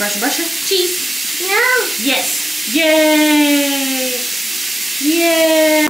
Brush, brush, cheese. No. Yes. Yay. Yay.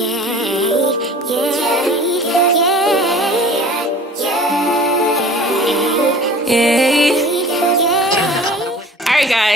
Alright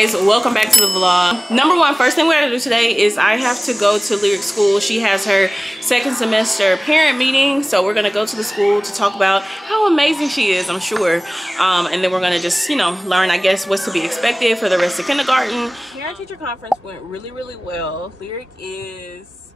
guys, welcome back to the vlog. Number one, first thing we're gonna do today is I have to go to Lyric School. She has her second semester parent meeting. So we're gonna go to the school to talk about how amazing she is, I'm sure. Um, and then we're gonna just, you know, learn, I guess, what's to be expected for the rest of kindergarten. Parent teacher conference went really, really well. Lyric is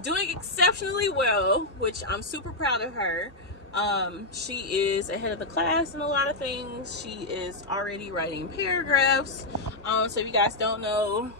doing exceptionally well, which I'm super proud of her. Um, she is ahead of the class in a lot of things. She is already writing paragraphs. Um, so if you guys don't know,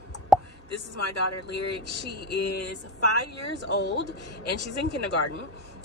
this is my daughter Lyric. She is five years old and she's in kindergarten.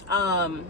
Um,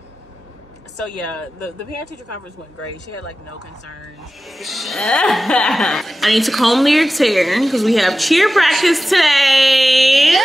so yeah, the, the parent teacher conference went great. She had like no concerns. I need to comb Lyric's hair because we have cheer practice today.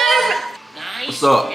What's up?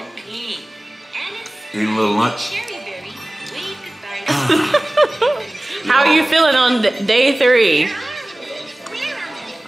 Eating a little lunch? How are you feeling on day three?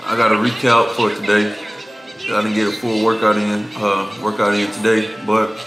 I got a recount for today. I didn't get a full workout in, uh, workout in today, but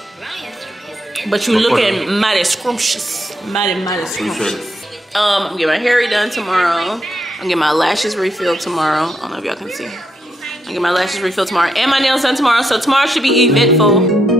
But you looking mighty scrumptious. Mighty, mighty scrumptious. Um, I'm getting my hair redone tomorrow. I'm getting my lashes refilled tomorrow. I don't know if y'all can see. I'm getting my lashes refilled tomorrow and my nails done tomorrow. So tomorrow should be eventful.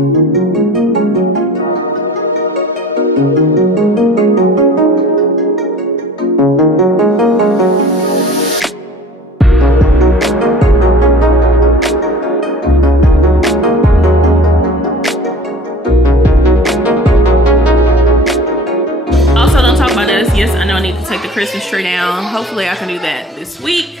Down. Hopefully, I can do that this week.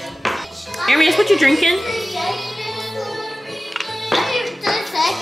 Arius, what you drinking?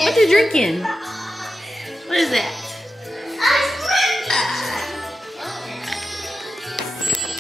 What you drinking? What is that?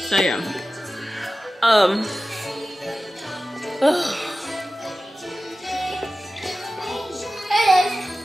So yeah. Um.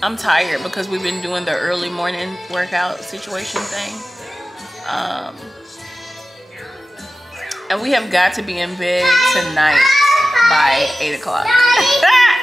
I'm tired because we've been doing the early morning workout situation thing. Um, and we have got to be in bed tonight by 8 o'clock.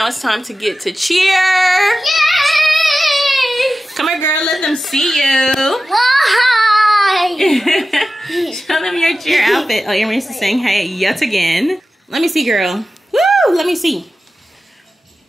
Now it's time to get to cheer. Yay! Come here, girl. Let them see you. Hi. Show them your cheer outfit. Oh, Emery's saying hey yet again. Let me see, girl. Woo! Let me see.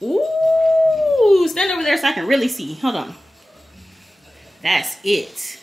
Ooh, stand over there so I can really see. Hold on. That's it.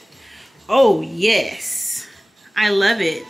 Oh, yes. I love it.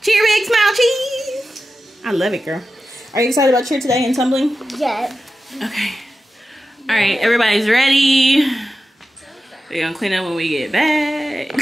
Cheer, big smile, cheese. I love it, girl. Are you excited about cheer today and tumbling? Yeah. Okay. All right, everybody's ready. We're gonna clean up when we get back.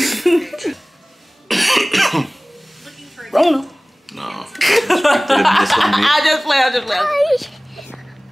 Rona. No. I just play, I just play.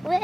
We're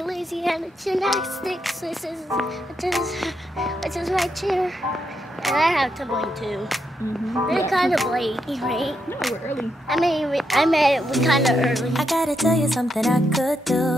Louisiana gymnastics. This is, which is, which is my chair. And I have tumbling too. Mm-hmm. We're kind of late, right? No, we're early. I mean, we, I mean, we're kind of early. I gotta tell you something I could do.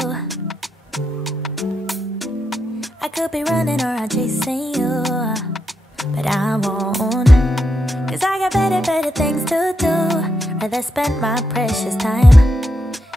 I could be running around chasing you, but I won't. Cause I got better, better things to do. Rather spend my precious time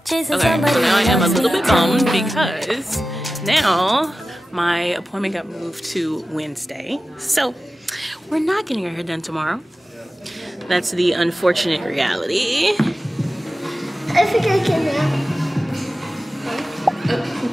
chasing okay, somebody. So now I am a little bit bummed because now my appointment got moved to Wednesday. So we're not getting our hair done tomorrow. That's the unfortunate reality. I think I can now.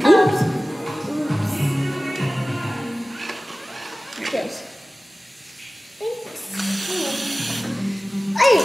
Oops. Oops. Yes. Thanks. Hey.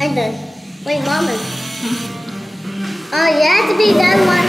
I'm done. Wait, Mama. Oh, you have to be done one.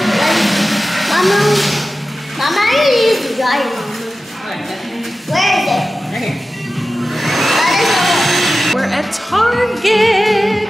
Mama. Mama, I need to use the dryer, Mama. Where is it? Right here. We're at Target.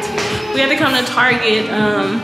We had to come to Target um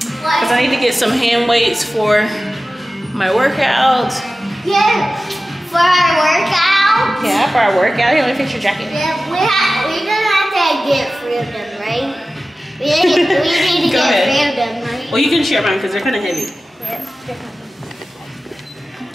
because I need to get some hand weights for my workout. Yeah, for our workout. Yeah, for our workout. You want to fix your jacket? Yeah, we have. We don't have to get three of them, right? We need, we need to get ahead. three of them, right? Well, you can share mine because they're kind of heavy. Yeah.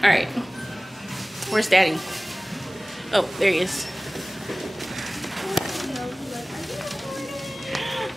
All right. Where's Daddy? Oh, there he is.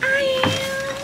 I am.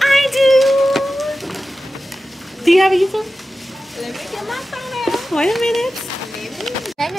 I do. Do you have a YouTube? Let me get my phone out. Wait a minute.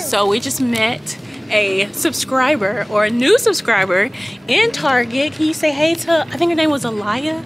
So we just met a subscriber or a new subscriber in Target. Can you say hey to, I think her name was Alaya?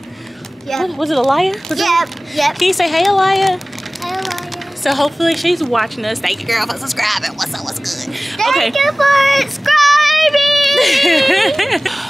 Yeah. Was it? Was yep, it? yep. Can you say hey Alaya? So hopefully she's watching us. Thank you, girl, for subscribing. What's up? What's good? Thank okay. you for subscribing.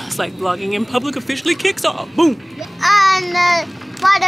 it's like vlogging in public officially kicks off. Boom. And uh, what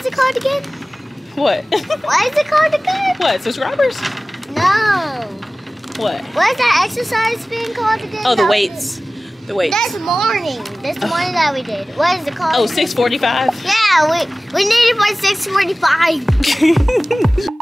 is it called again? What? what is it called again? What? Subscribers? No. What? What is that exercise being called again? Oh, the weights. The weights. This morning. This oh. morning that we did. What is it called? Oh, 645? Yeah, we, we need it by 645.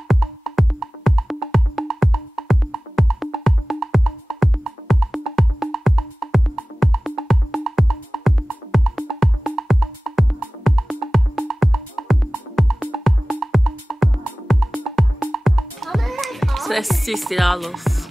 So that's sixty dollars.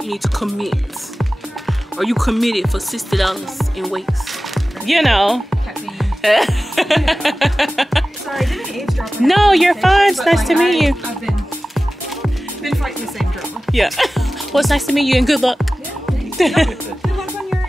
You need to commit. Are you committed for sixty dollars in weights? You know. Sorry, didn't age drop. No, you're fine. It's nice like, to meet I, you. I've been been fighting the same drama. Yeah. well, it's nice to meet you and good luck. Good luck on your.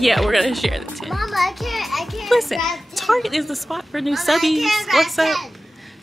yeah, we're gonna share the tin. Mama, I can't, I can't Listen, grab 10. Target is the spot for new Mama, I subbies. can't grab What's up?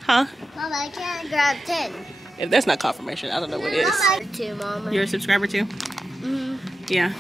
Huh? Mama, I can't grab 10. If that's not confirmation, I don't know what is. Mama, two, Mama. You're a subscriber too? Mhm. Yeah.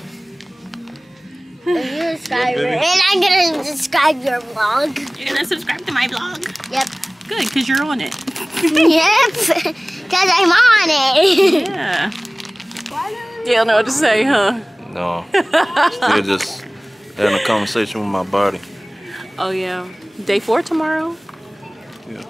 You're a subscriber. and I'm gonna subscribe your vlog. You're gonna subscribe to my vlog? Yep. Good, because you're on it. yep. Because I'm on it. Yeah. You don't know what to say, huh? No. Still just having a conversation with my body. Oh, yeah. Day four tomorrow? Yeah.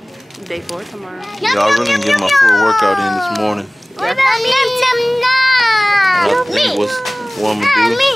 Day four tomorrow. Yeah, I really didn't get my full workout in this morning. What about me? Nom, And I nom, think what's what I'm nom. gonna do, Me.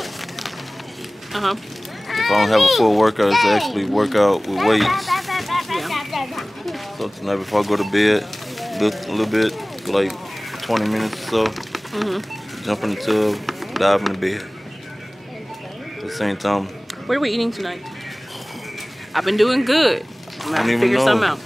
Uh-huh. if I don't have a full workout, is to actually work out with weights. So tonight before I go to bed, lift a little bit, for like 20 minutes or so, Mm-hmm. jump in the tub, dive in the bed. At the same time, What are we eating tonight? I've been doing good. I'm gonna Don't even figure know. something out.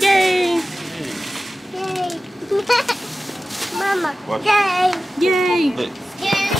Yay! Yay. Mama. What? Yay. Yay! Look. Yay.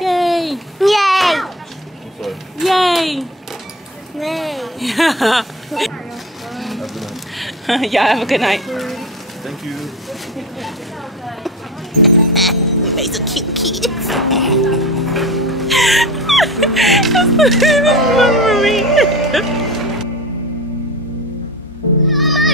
Yay! Yay. Yay! Yay. Y'all have a good night. Thank you. We made some cute kids.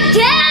Again.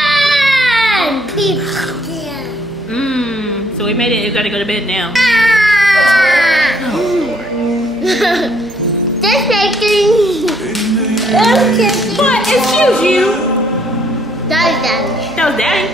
Again. Mmm. So we made it. We gotta go to bed now. Just making. What? Excuse you. That is That was Daddy.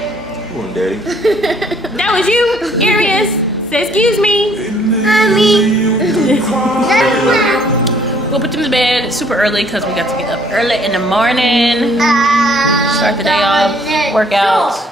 Come on, Daddy. That was you, Arius. Say excuse me. Mommy. That's We'll put them to bed super early because we got to get up early in the morning. not. Start the day off. Workout.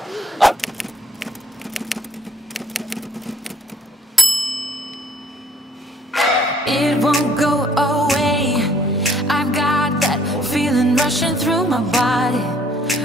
Rushing through my body.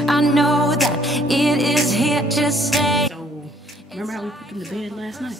I know that it is here to stay. So, remember how we put them to bed last night?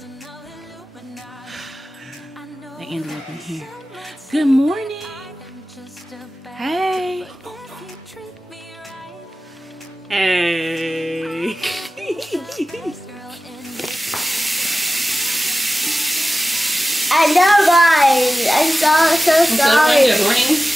They ended up in here. Good morning. Hey. Hey. I know, guys. I'm so so sorry. Good morning.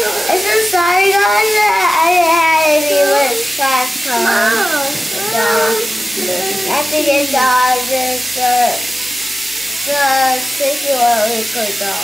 I'm so sorry, guys. I had to with fast. So I think it's all just the the situation could go.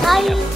Hi.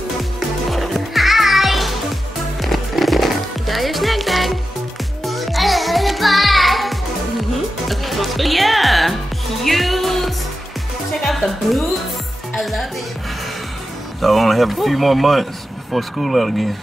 But yeah, cute. Check out the boots. I love it. So I only have a few more months before school out again.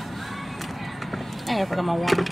I forgot my water.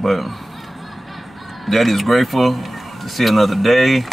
But Daddy's grateful to see another day.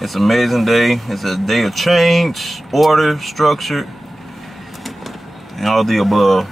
It's an amazing day. It's a day of change, order, structure, all the above.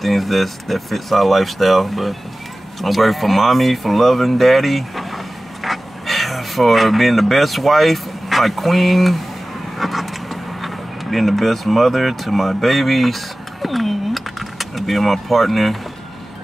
Things that's, that fits our lifestyle. But I'm grateful for mommy for loving daddy, for being the best wife, my queen, being the best mother to my babies, and being my partner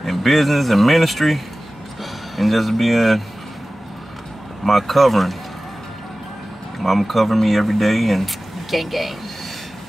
in business and ministry and just being my covering. Mom cover me every day, and Gang gang.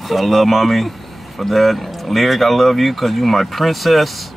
so I love mommy for that. Lyric, I love you because you my princess.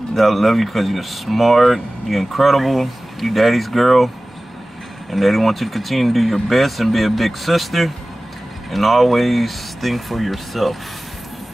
I love you because you're smart, you're incredible, you daddy's girl, and daddy wants you to continue to do your best and be a big sister, and always think for yourself.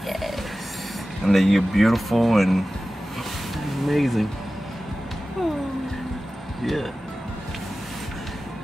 Yes. And that you're beautiful and amazing. Hmm. Yeah.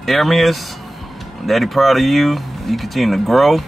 Ermias, daddy proud of you. You continue to grow.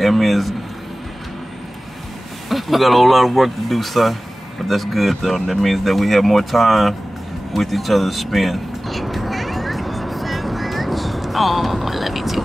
Ermias, we got a whole lot of work to do, son. But that's good though. That means that we have more time with each other to spend. Oh, I love you too.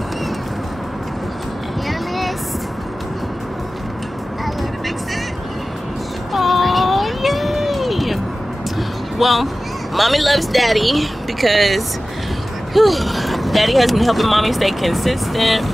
Well, mommy loves daddy because whew, daddy has been helping mommy stay consistent.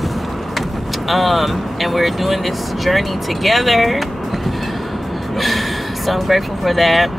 Um, and we're doing this journey together. So I'm grateful for that.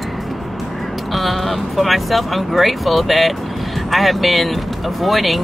Um, for myself, I'm grateful that I have been avoiding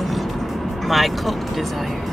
my coke desires.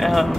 Um,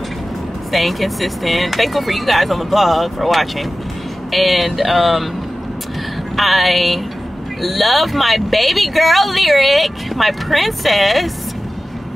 staying consistent. Thankful for you guys on the blog for watching. And um, I love my baby girl lyric, my princess.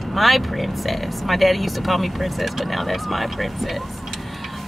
My princess. My daddy used to call me princess, but now that's my princess.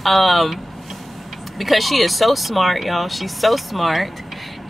Um, because she is so smart, y'all. She's so smart.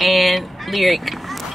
And Lyric,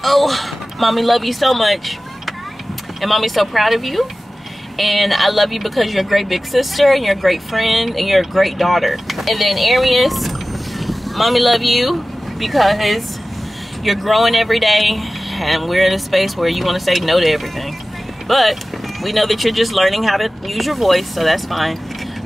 oh, mommy love you so much. And mommy's so proud of you. And I love you because you're a great big sister and you're a great friend and you're a great daughter. And then Arius, mommy love you because you're growing every day and we're in a space where you want to say no to everything. But we know that you're just learning how to use your voice, so that's fine.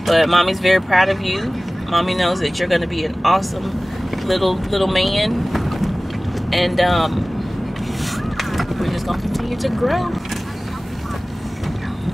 But mommy's very proud of you. Mommy knows that you're gonna be an awesome little little man. And um we're just gonna continue to grow.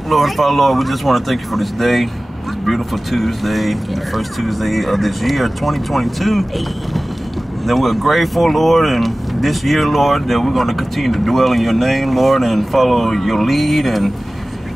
Lord, Father, Lord, we just want to thank you for this day, this beautiful Tuesday, the first Tuesday of this year, 2022. That we're grateful, Lord, and this year, Lord, that we're going to continue to dwell in your name, Lord, and follow your lead. And,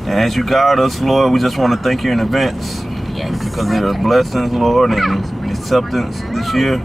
and as you guide us, Lord, we just want to thank you in advance Yes. because there are blessings, Lord, and acceptance this year.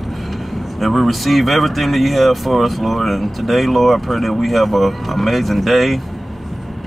That we receive everything that you have for us, Lord. And today, Lord, I pray that we have an amazing day.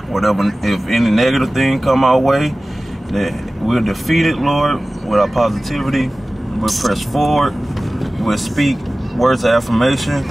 Whatever, if any negative thing come our way, that we're defeated, Lord, with our positivity. We'll press forward. We'll speak words of affirmation.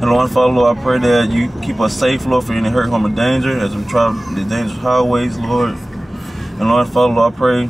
And Lord, Father, Lord, I pray that you keep us safe, Lord, for any hurt, harm, or danger as we travel the dangerous highways, Lord. And Lord, Father, Lord, I pray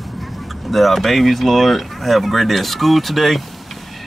that our babies, Lord, have a great day at school today.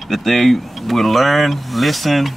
That they will learn, listen,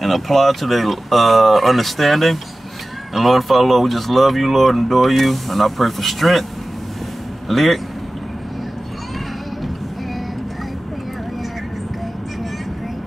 and apply to their uh, understanding. And Lord, Father, Lord, we just love you, Lord, and adore you. And I pray for strength. Lyric, And I pray that we have a great, great, great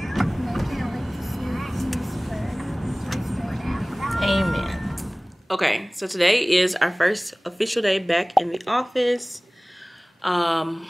day. And I can't wait to see Miss Bird. Amen. Okay, so today is our first official day back in the office. Um,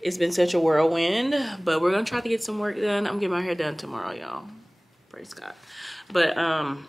it's been such a whirlwind, but we're gonna try to get some work done. I'm getting my hair done tomorrow, y'all. Praise God. But um,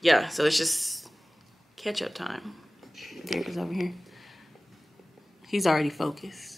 yeah, so it's just catch up time. Derek is over here. He's already focused.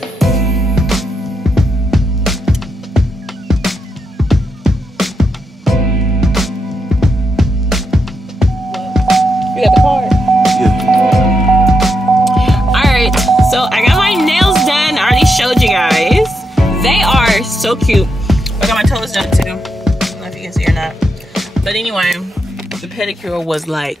Was like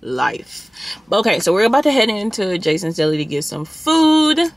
life. But okay, so we're about to head into Jason's Deli to get some food. And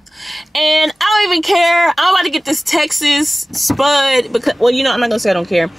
I don't even care. I'm about to get this Texas spud because well, you know, I'm not gonna say I don't care.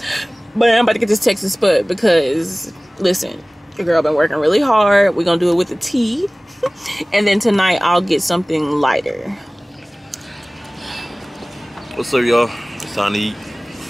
But I'm about to get this Texas spud because listen, your girl been working really hard. We're gonna do it with the tea. and then tonight I'll get something lighter. what's up, y'all? It's time to eat.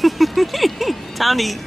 Time to eat.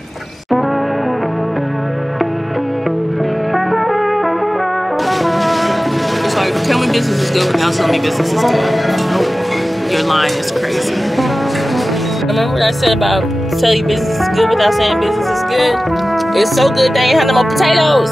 Good without telling me business is good. Your line is crazy. Remember what I said about tell you business is good without saying business is good? It's so good they ain't have no more potatoes.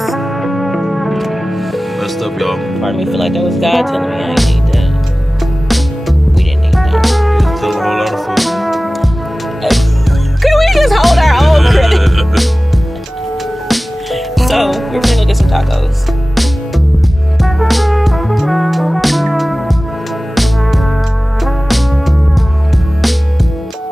Messed up, y'all. Part of me feel like that was God telling me I ain't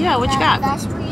it. What? You want me to show you something, Mom? Yeah, what you got? That's weird.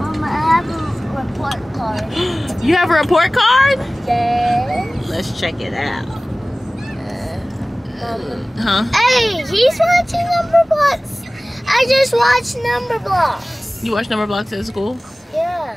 Um, I have a report card. You have a report card? Yes. Let's check it out. Um, Huh? hey, he's watching Numberblocks. I just watched Numberblocks. You watch Numberblocks at school? Yeah.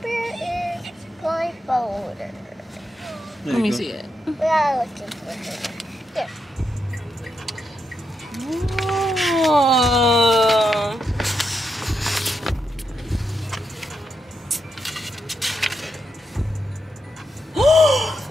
Where is my folder? Let me see it. We are looking for it. There. Oh.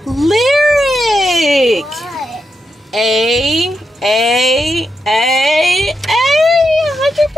Lyric! What? A, A, A, A,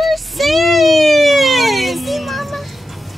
100%! See, Mama?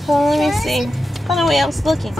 Hold on, let me see. Hold on, wait, I was looking.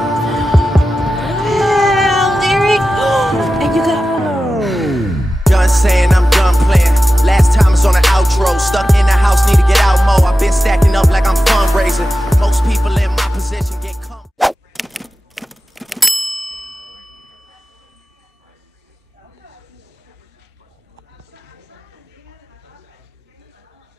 Wow, lyric. and you got. Done saying I'm done playing. Last time was on the outro. Stuck in the house, need to get out more. I've been stacking up like I'm fundraising. Most people in my position get come.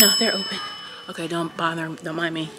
No, they're open. Okay, don't bother. Don't mind me.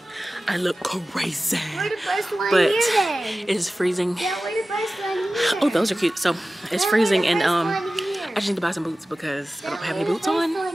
I look crazy. We're the first one But here it is freezing. Yeah, we're the first one here. Oh, those are cute. So it's Yeah, freezing and um. I just need to buy some boots because I don't have any boots on.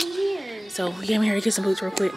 So yeah, I'm here to get some boots real quick.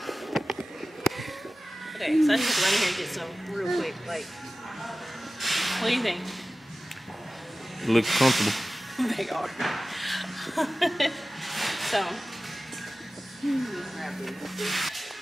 Okay, so I just run here and get some real quick. Like, what do you think? Look comfortable. they are. so,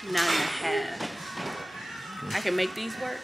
nine and a half. I can make these work,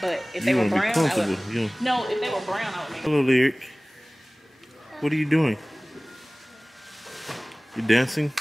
but if they were brown, I would. comfortable. You- No, if they were brown, I would make. Hello, Lyric. What are you doing? You dancing?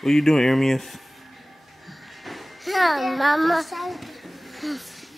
What are you doing, Ermias? Hello, Mama.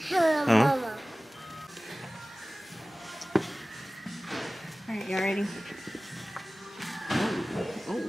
Hello, Mama. All right, y'all ready? Oh, oh,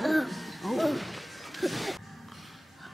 oh,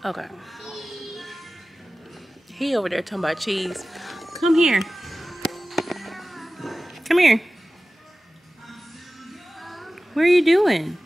Okay. He over there talking about cheese. Come here. Come here. What are you doing?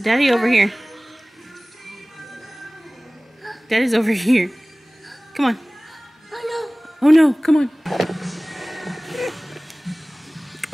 Daddy over here. Daddy's over here. Come on. Oh no. Oh no, come on.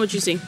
What'd you see?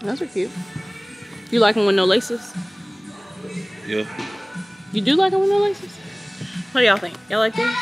Those are cute. You like them with no laces? Yeah. You do like them with no laces? What do y'all think? Y'all like these?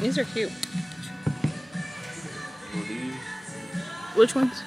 These are cute. Which ones?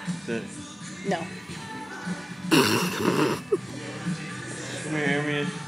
No. Come here, Ermias.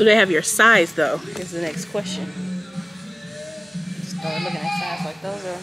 Do they have your size though? Is the next question. Start looking at size like those are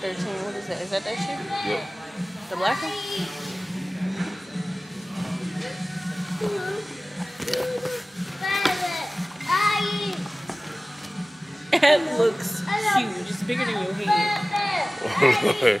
13. What is that? Is that that shoe? Yep. The black one? It looks huge. It's bigger than your head.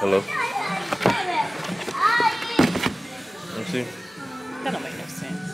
Hello. Let's see. That don't make no sense.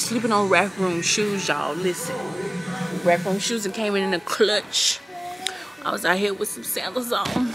Sleeping on rack room shoes, y'all. Listen. Rack room shoes and came in in a clutch. I was out here with some sandals on.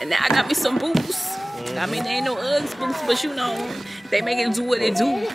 And now I got me some boots. I mean, they ain't no Uggs boots, but you know, they make it do what it do.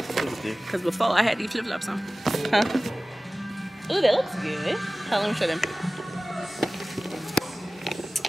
Because before I had these flip flops on. Huh? Ooh, that looks good. Hold let me show them.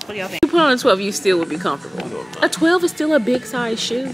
What do y'all think? You put on a 12, you still would be comfortable. A 12 is still a big size shoe.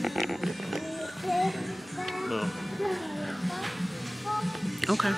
Okay.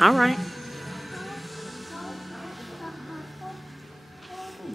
All right.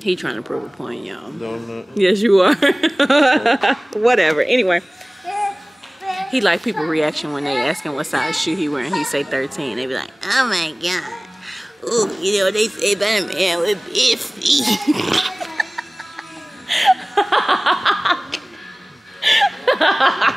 He trying to prove a point, y'all. Donut. Yes, you are. Whatever. Anyway, he like people reaction when they ask him what size shoe he wearing. He say 13. They be like, oh my god. Ooh, you know they say about a man with big feet.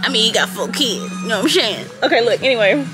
I mean, you got four kids. You know what I'm saying? Okay, look. Anyway,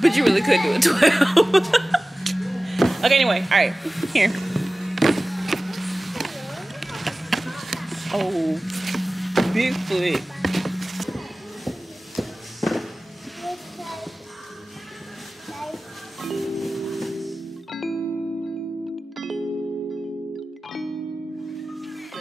but you really could do it 12. okay. Anyway, all right. Here. Oh, Bigfoot.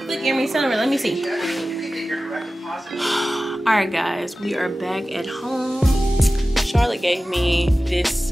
Look, me celery. Let me see. All right, guys, we are back at home. Charlotte gave me this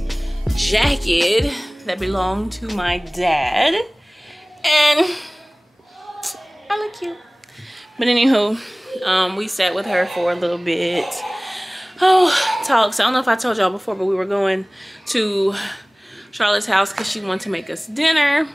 jacket that belonged to my dad, and I look cute. But anywho, um, we sat with her for a little bit. Oh, talks. I don't know if I told y'all before, but we were going to Charlotte's house because she wanted to make us dinner.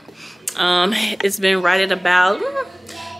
Um, it's been right at about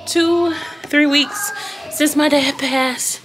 two, three weeks since my dad passed.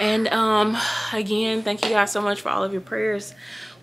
And um, again, thank you guys so much for all of your prayers,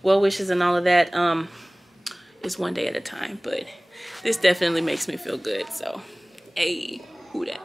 well wishes, and all of that. Um, it's one day at a time, but this definitely makes me feel good. So, hey, who that?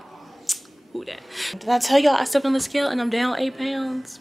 Who that? Did I tell y'all I stepped on the scale and I'm down eight pounds?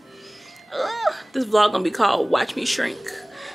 Ugh, this vlog gonna be called Watch Me Shrink,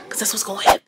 cause that's what's gonna happen.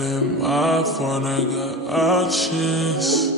In my phone, I got options.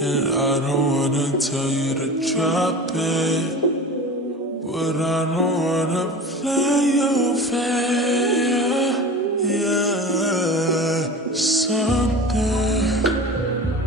And I don't wanna tell you to drop it. But I don't wanna play your fair. Yeah, something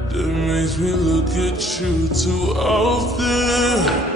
that makes me look at you too often.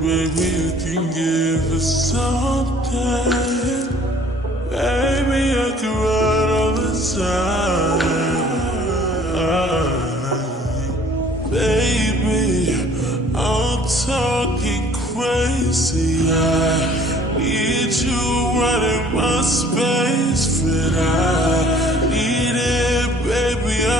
Baby, you can give us something. Baby, I can run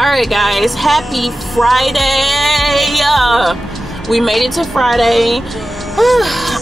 All right, guys, happy Friday. Uh, we made it to Friday.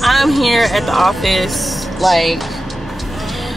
I'm here at the office, like,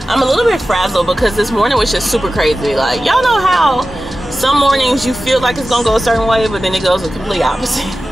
I'm a little bit frazzled because this morning was just super crazy. Like, y'all know how some mornings you feel like it's gonna go a certain way, but then it goes the complete opposite.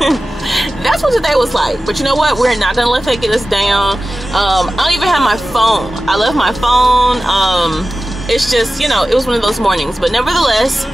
That's what today was like. But you know what? We're not gonna let that get us down. Um, I don't even have my phone. I left my phone. Um, it's just, you know, it was one of those mornings. But nevertheless,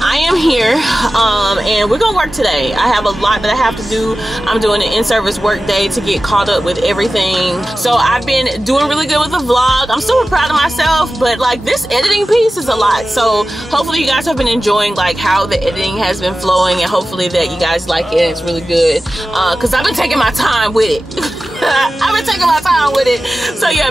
I am here um, and we're gonna work today. I have a lot that I have to do. I'm doing an in-service work day to get caught up with everything. So I've been doing really good with the vlog. I'm super proud of myself, but like this editing piece is a lot. So hopefully you guys have been enjoying like how the editing has been flowing and hopefully that you guys like it. It's really good because I've been taking my time with it. I've been taking my time with it. So yeah,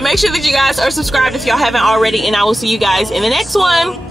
make sure that you guys are subscribed if y'all haven't already and I will see you guys in the next one.